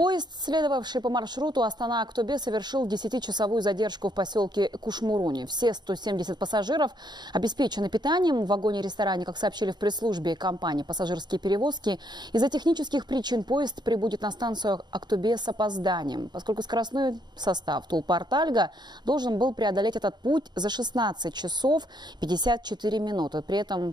Поезд, следовавший по маршруту Астана-Актобе, совершил 10-часовую задержку в поселке Кушмуруни. Все 170 пассажиров обеспечены питанием в вагоне-ресторане, как сообщили в пресс-службе компании «Пассажирские перевозки». Из-за технических причин поезд прибудет на станцию Актобе с опозданием, поскольку скоростной состав Тулпартальга должен был преодолеть этот путь за 16 часов 54 минуты. При этом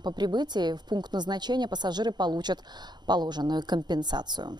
по прибытии в пункт назначения пассажиры получат положенную компенсацию.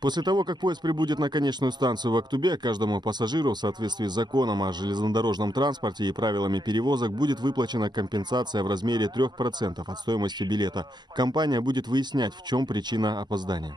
После того, как поезд прибудет на конечную станцию в Актубе, каждому пассажиру в соответствии с законом о железнодорожном транспорте и правилами перевозок будет выплачена компенсация в размере 3% от стоимости билета. Компания будет выяснять, в чем причина опоздания.